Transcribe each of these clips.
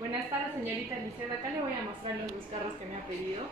Buenas tardes, señorita Liceda. Acá le voy a mostrar los dos carros que me ha pedido.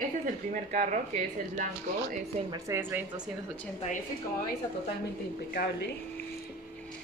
Este es el primer carro, que es el blanco, es el Mercedes-Benz 280S. Como veis, está totalmente impecable.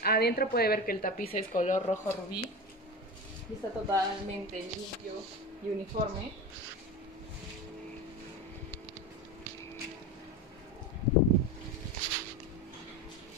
Adentro puede ver que el tapiz es color rojo rubí. Y está totalmente limpio y uniforme.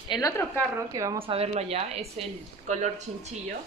El otro carro que vamos a verlo allá es el color chinchillo,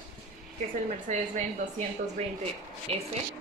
que es el Mercedes-Benz 220S.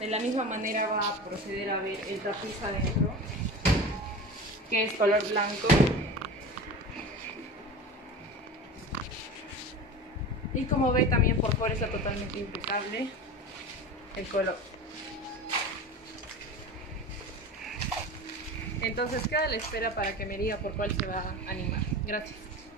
De la misma manera va a proceder a ver el tapiz adentro, que es color blanco. Y como ve también por fuera está totalmente impecable el color. Entonces queda a la espera para que me diga por cuál se va a animar. Gracias.